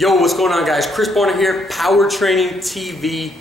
Yo, what's going on guys? Chris Barnard here, Power Training TV,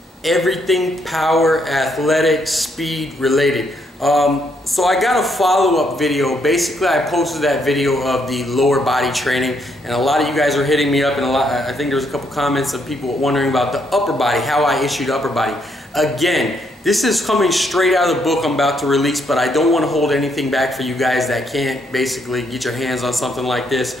everything power, athletic, speed related. Um, so I got a follow-up video. Basically, I posted that video of the lower body training, and a lot of you guys are hitting me up, and a lot. I think there's a couple comments of people wondering about the upper body, how I issued upper body. Again, this is coming straight out of the book I'm about to release, but I don't want to hold anything back for you guys that can't basically get your hands on something like this,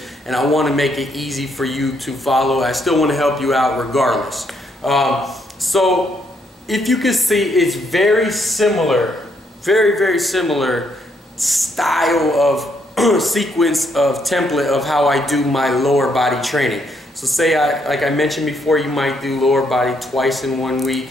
and I want to make it easy for you to follow. I still want to help you out regardless. Um, so, if you can see, it's very similar very, very similar style of sequence of template of how I do my lower body training. So say I, like I mentioned before, you might do lower body twice in one week.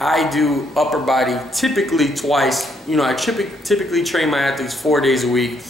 I do upper body typically twice. You know, I typically train my athletes four days a week,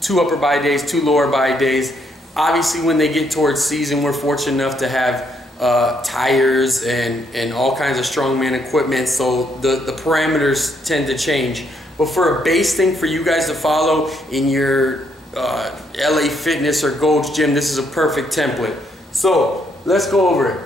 two upper body days, two lower body days. Obviously, when they get towards season, we're fortunate enough to have uh, tires and, and all kinds of strongman equipment, so the, the parameters tend to change. But for a base thing for you guys to follow in your uh, LA Fitness or Gold's Gym, this is a perfect template. So let's go over it.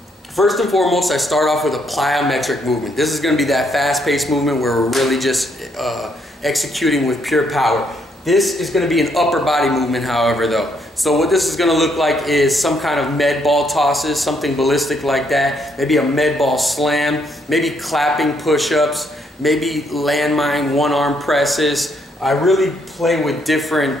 First and foremost, I start off with a plyometric movement. This is going to be that fast-paced movement where we're really just uh, executing with pure power. This is going to be an upper body movement, however, though. So what this is going to look like is some kind of med ball tosses, something ballistic like that. Maybe a med ball slam, maybe clapping push-ups, maybe landmine one-arm presses. I really play with different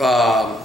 um,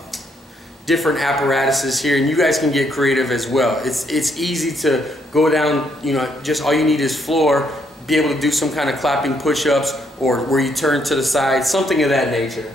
different apparatuses here, and you guys can get creative as well. It's it's easy to go down. You know, just all you need is floor. Be able to do some kind of clapping push-ups, or where you turn to the side, something of that nature.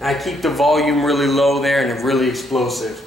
I keep the volume really low there and really explosive.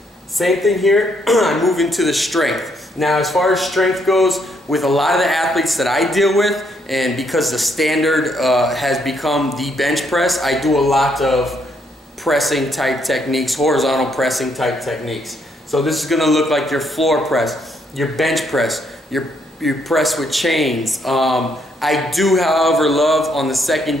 Same thing here, I move into the strength. Now as far as strength goes, with a lot of the athletes that I deal with, and because the standard uh, has become the bench press, I do a lot of pressing type techniques, horizontal pressing type techniques. So this is gonna look like your floor press, your bench press, your, your press with chains. Um, I do, however, love on the second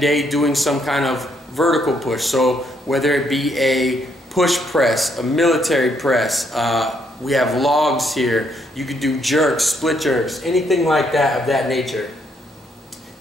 day doing some kind of vertical push. So whether it be a push press, a military press, uh, we have logs here. You could do jerks, split jerks, anything like that of that nature.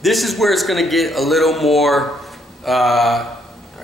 This is where it's going to get a little more, uh,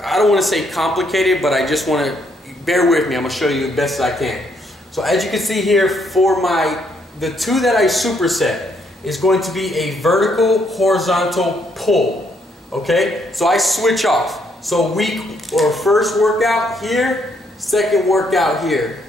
I don't want to say complicated, but I just want to, bear with me, I'm going to show you the best I can. So as you can see here, for my, the two that I superset is going to be a vertical horizontal pull. Okay, so I switch off. So week or first workout here, second workout here.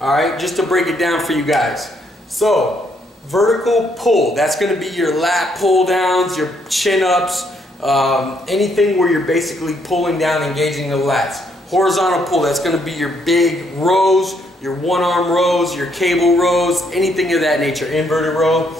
All right, just to break it down for you guys. So vertical pull, that's gonna be your lat pull downs, your chin ups, um, anything where you're basically pulling down, engaging the lats. Horizontal pull, that's gonna be your big rows, your one arm rows, your cable rows, anything of that nature, inverted row.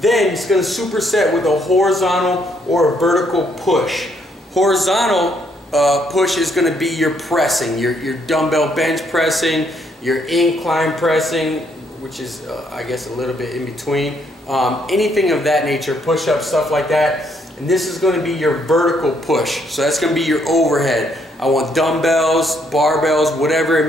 Then it's going to superset with a horizontal or a vertical push. Horizontal uh, push is going to be your pressing, your, your dumbbell bench pressing, your incline pressing, which is, uh, I guess, a little bit in between. Um, anything of that nature, push-up, stuff like that. And this is going to be your vertical push. So that's going to be your overhead. I want dumbbells, barbells, whatever it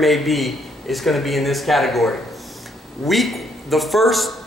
may be, it's going to be in this category. Week, the first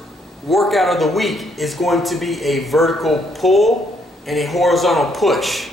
workout of the week is going to be a vertical pull and a horizontal push.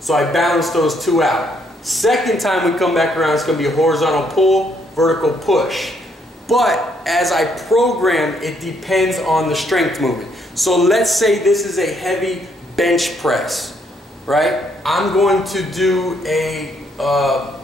So I balance those two out. Second time we come back around, it's going to be a horizontal pull, vertical push. But as I program, it depends on the strength movement. So let's say this is a heavy bench press, right? I'm going to do a, uh,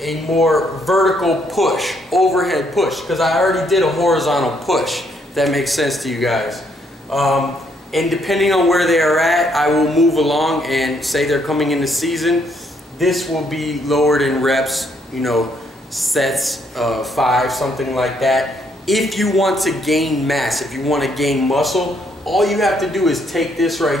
a more vertical push, overhead push, because I already did a horizontal push that makes sense to you guys. Um, and depending on where they are at, I will move along and say they're coming into season. This will be lowered in reps, you know, sets uh, five, something like that. If you want to gain mass, if you want to gain muscle, all you have to do is take this right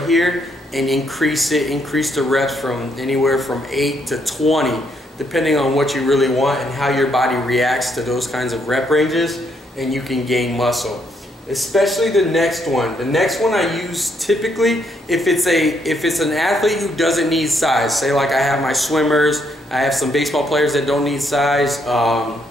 here and increase it, increase the reps from anywhere from 8 to 20, depending on what you really want and how your body reacts to those kinds of rep ranges, and you can gain muscle especially the next one. The next one I use typically if it's a if it's an athlete who doesn't need size. Say like I have my swimmers, I have some baseball players that don't need size, um,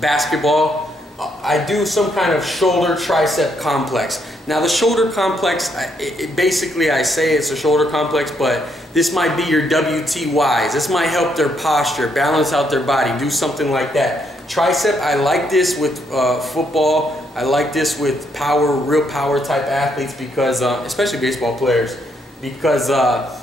basketball. I do some kind of shoulder tricep complex. Now the shoulder complex, it, it basically I say it's a shoulder complex, but this might be your WTYs. This might help their posture, balance out their body, do something like that. Tricep, I like this with uh, football. I like this with power, real power type athletes because, uh, especially baseball players, because uh,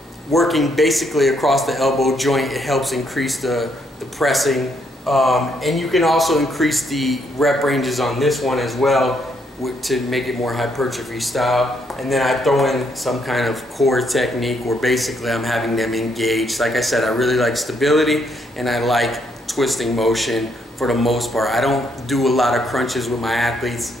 working basically across the elbow joint, it helps increase the, the pressing. Um, and you can also increase the rep ranges on this one as well to make it more hypertrophy style. And then I throw in some kind of core technique where basically I'm having them engaged. Like I said, I really like stability and I like twisting motion for the most part. I don't do a lot of crunches with my athletes.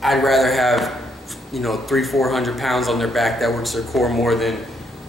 I'd rather have, you know, three, 400 pounds on their back. That works their core more than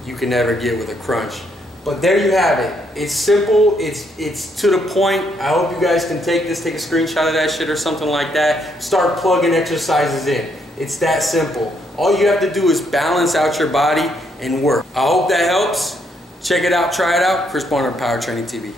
you can ever get with a crunch. But there you have it. It's simple. It's it's to the point. I hope you guys can take this, take a screenshot of that shit or something like that. Start plugging exercises in. It's that simple. All you have to do is balance out your body and work. I hope that helps. Check it out, try it out. Chris Barnard Power Training TV.